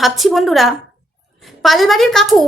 ভাবছি বন্ধুরা। পালবাড়ির কাকু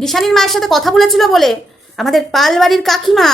দিশানির মায়ের সাথে কথা বলেছিল বলে, আমাদের পালবাড়ির কাকিমা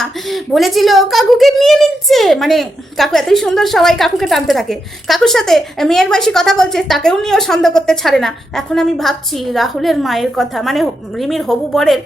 বলেছিল, কাকুকে নিয়ে নিচ্ছে। মানে কাকু এতই সুন্দর সবাই কাকুকে টানতে থাকে। কাকুর সাথে মেয়ের বয়সী কথা বলছে, তাকেও নিয়েও সন্দেহ করতে ছাড়ে না। এখন আমি ভাবছি, রাহুলের মায়ের কথা মানে রিমির হবু বরের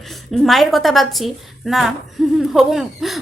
মায়ের কথা ভাবছি। না, হবু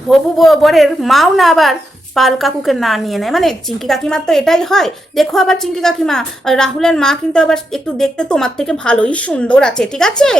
হবু বরের মাও না আবার পাল কাকুকে না নিয়ে নেয়। মানে চিঙ্কি কাকিমার তো এটাই হয়। দেখো আবার চিঙ্কি কাকিমা, রাহুলের মা কিন্তু আবার একটু দেখতে তোমার থেকে ভালোই সুন্দর আছে, ঠিক আছে?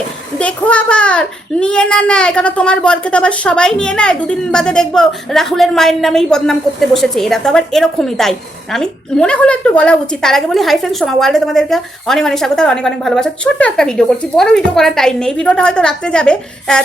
দেখো আবার, নিয়ে না নেয় কারণ তোমার বরকে তো আবার সবাই নিয়ে নেয়? দুদিন বাদে দেখব রাহুলের মায়ের নামেই বদনাম করতে বসেছে। এরা তো আবার এরকমই তাই। আমি, মনে হলো একটু বলা উচিত। তার আগে বলি, হাই ফ্রেন্ড সময় ওয়ার্ল্ডে তোমাদেরকে অনেক অনেক স্বাগত অনেক অনেক ভালোবাসা। ছোট্ট একটা ভিডিও করছি, বড় ভিডিও করার টাইম নেই। ভিডিওটা হয়তো রাত্রে যাবে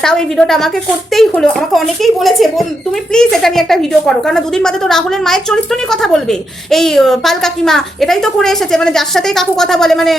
তাও এই ভিডিওটা আমাকে করতেই হলো। আমাকে অনেকেই বলেছে তুমি প্লিজ এটা নিয়ে একটা ভিডিও করো। কারণ দুদিন বাদে তো রাহুলের মায়ের চরিত্র নিয়ে কথা বলবে। এই পাল কাকিমা, এটাই তো করে এসেছে। মানে যার সাথেই কাকু কথা বলে মানে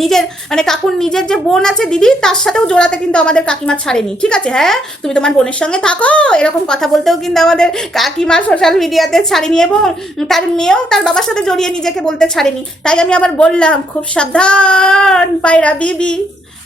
নিজের মানে কাকুর নিজের যে বোন আছে দিদি, তার সাথেও জোড়াতে কিন্তু আমাদের কাকিমা ছাড়েনি। ঠিক আছে হ্যাঁ? তুমি তোমার বোনের সঙ্গে থাকো, এরকম কথা বলতেও কিন্তু আমাদের কাকিমা সোশ্যাল মিডিয়াতে ছাড়েনি এবং তার মেয়েও তার বাবার সাথে জড়িয়ে নিজেকে বলতে ছাড়েনি। তাই আমি আবার বললাম, খুব সাবধান, পায়রা বিবি।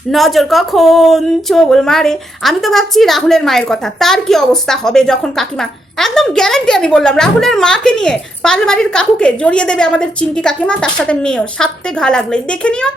নজর কখন চোবল মারে? আমি তো ভাবছি রাহুলের মায়ের কথা। তার কি অবস্থা হবে যখন কাকিমা? একদম গ্যারান্টি আমি বললাম, রাহুলের মাকে নিয়ে পালবাড়ির কাকুকে জড়িয়ে দেবে আমাদের চিন্টি কাকিমা, তার সাথে মেয়েও। সাথে ঘা লাগলে দেখে নিও,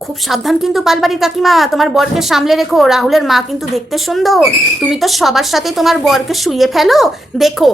খুব সাবধান কিন্তু পালবাড়ির কাকিমা। তোমার বরকে সামলে রেখো। রাহুলের মা কিন্তু দেখতে সুন্দর। তুমি তো সবার সাথে তোমার বরকে শুয়ে ফেলো। দেখো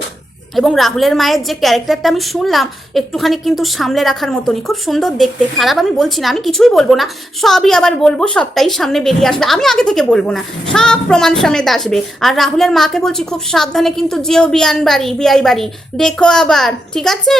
এবং রাহুলের মায়ের যে ক্যারেক্টারটা আমি শুনলাম, একটুখানি কিন্তু সামলে রাখার মতনই। খুব সুন্দর দেখতে, খারাপ আমি বলছি না, আমি কিছুই বলব না। সবই আবার বলব, সবটাই সামনে বেরিয়ে আসবে। আমি আগে থেকে বলব না, সব প্রমাণ সমেত আসবে। আর রাহুলের মাকে বলছি, খুব সাবধানে কিন্তু যেও বিয়ান বাড়ি, বিয়াই বাড়ি। দেখো আবার, ঠিক আছে?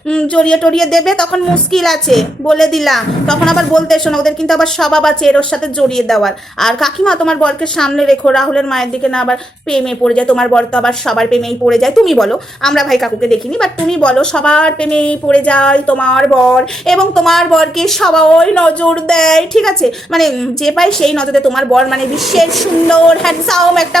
জড়িয়ে টড়িয়ে দেবে, তখন মুশকিল আছে, বলে দিলাম। তখন আবার বলতে এসো না, ওদের কিন্তু আবার স্বভাব আছে, এর ওর সাথে জড়িয়ে দেওয়ার। আর কাকিমা, তোমার বরকে সামনে রেখো, রাহুলের মায়ের দিকে না আবার প্রেমে পড়ে যায়, তোমার বর তো আবার সবার প্রেমেই পড়ে যায়, তুমি বলো। আমরা ভাই কাকুকে দেখিনি বাট তুমি বলো, সবার প্রেমে পড়ে যায় তোমার বর এবং তোমার বরকে সবাই নজর দেয়, ঠিক আছে? মানে যে পায় সেই নজরে তোমার বর মানে বিশ্বের সুন্দর হ্যান্ডসাম একটা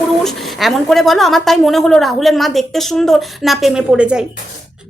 পুরুষ। এমন করে বলো, আমার তাই মনে হলো রাহুলের মা দেখতে সুন্দর, না প্রেমে পড়ে যায়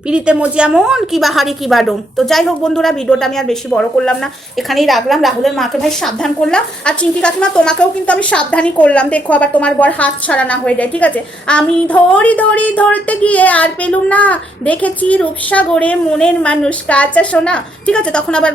পিড়িতে মজিয়ামন কি বা হাড়ি কি বা ডোম তো যাই হোক বন্ধুরা, ভিডিওটা আমি আর বেশি বড় করলাম না। এখানেই রাখলাম। রাহুলের মাকে ভাই সাবধান করলাম। আর চিঙ্কি কাকিমা, তোমাকেও কিন্তু আমি সাবধানই করলাম। দেখো আবার তোমার বর হাত ছাড়া না হয়ে যায়, ঠিক আছে? আমি ধরি ধরি, ধরতে গিয়ে আর পেলুম না। দেখেছি রূপসাগরে মনের মানুষ, কাঁচা সোনা। ঠিক আছে? তখন আবার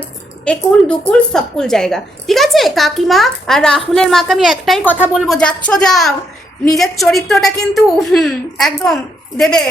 একুল, দুকুল, সবকুল জায়গা। ঠিক আছে? কাকিমা আর রাহুলের মাকে আমি একটাই কথা বলব, যাচ্ছ যাও। নিজের চরিত্রটা কিন্তু একদম দেবে।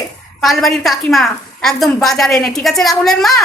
পালবাড়ির কাকিমা একদম বাজারে এনে। ঠিক আছে, রাহুলের মা?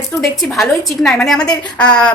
একটু দেখছি ভালোই চিকনাই মানে আমাদের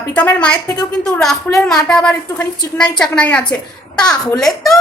প্রীতমের মায়ের থেকেও কিন্তু রাহুলের মাটা আবার একটুখানি চিকনাই চাকনাই আছে। তাহলে তো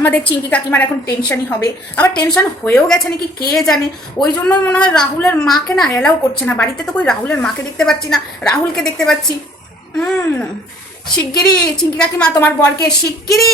আমাদের চিঙ্কি কাকিমার এখন টেনশনই হবে। আবার টেনশন হয়েও গেছে নাকি কে জানে? ওই জন্য মনে হয় রাহুলের মাকে না এলাও করছে না। বাড়িতে তো কই রাহুলের মাকে দেখতে পাচ্ছি না। রাহুলকে দেখতে পাচ্ছি। হুম। শিগগিরি চিঙ্কি কাকিমা, তোমার বরকে শিগগিরি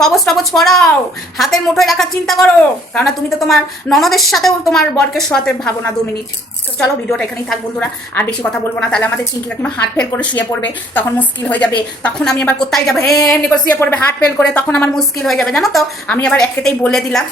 কবচ টবচ পড়াও। হাতের মুঠোয় রাখার চিন্তা করো। কেননা তুমি তো তোমার ননদের সাথেও তোমার বরকে শোয়াতে ভাবো না দু মিনিট। তো চলো ভিডিওটা এখানেই থাক বন্ধুরা, আর বেশি কথা বলব না, তাহলে আমাদের চিঙ্কি কাকিমা হার্ট ফেল করে শুয়ে পড়বে, তখন মুশকিল হয়ে যাবে, তখন আমি আবার কোথায় যাব? হ্যাঁ করে শুয়ে পড়বে হার্ট ফেল করে, তখন আমার মুশকিল হয়ে যাবে, জানো তো? আমি আবার একেতেই বলে দিলাম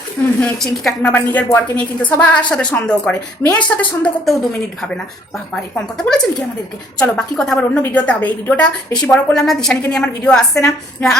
চিঙ্কি কাকিমা আবার নিজের বরকে নিয়ে কিন্তু সবার সাথে সন্দেহ করে, মেয়ের সাথে সন্দেহ করতেও দু মিনিট ভাবে না, বাবারে, কম কথা বলেছেন কি আমাদেরকে? চলো, বাকি কথা আবার অন্য ভিডিওতে হবে, এই ভিডিওটা বেশি বড় করলাম না, দিশানিকে নিয়ে আমার ভিডিও আসছে না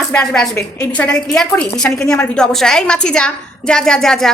আসবে আসবে আসবে, এই বিষয়টাকে ক্লিয়ার করি, দিশানিকে নিয়ে আমার ভিডিও অবশ্যই, এই মাছি, যা যা যা যা যা।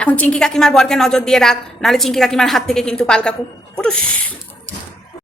এখন চিঙ্কি কাকিমার বরকে নজর দিয়ে রাখ, নাহলে চিঙ্কি কাকিমার হাত থেকে কিন্তু পাল কাকু পুরুষ